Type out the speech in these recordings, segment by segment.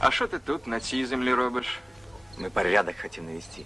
А що ти тут на цій землі робиш? Мы порядок хотим навести.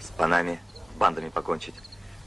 С панами, бандами покончить.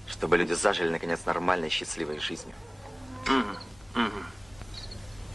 Чтобы люди зажили, наконец, нормальной, счастливой жизнью.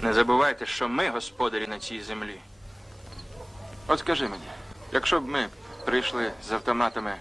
Не забувайте, що ми господарі на цій землі. От скажи мені, якщо б ми прийшли з автоматами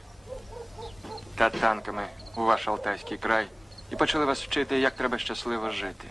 та танками у ваш Алтайський край і почали вас вчити, як треба щасливо жити.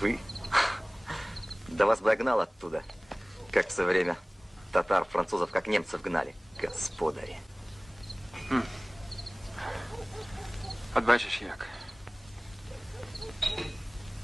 Вы? Да вас бы я гнал оттуда. Как в свое время татар, французов, как немцев гнали. Господари. От бачиш як.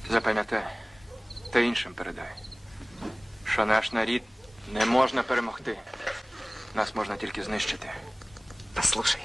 Запам'ятай та іншим передай, що наш нарід не можна перемогти. Нас можна тільки знищити. Да слушай,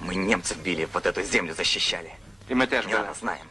мы немцев били, вот эту землю защищали. І ми теж Не були. рано знаем.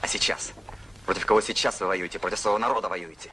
А сейчас? Против кого сейчас вы воюете? Против своего народа воюете.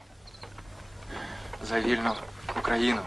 за вільну Україну.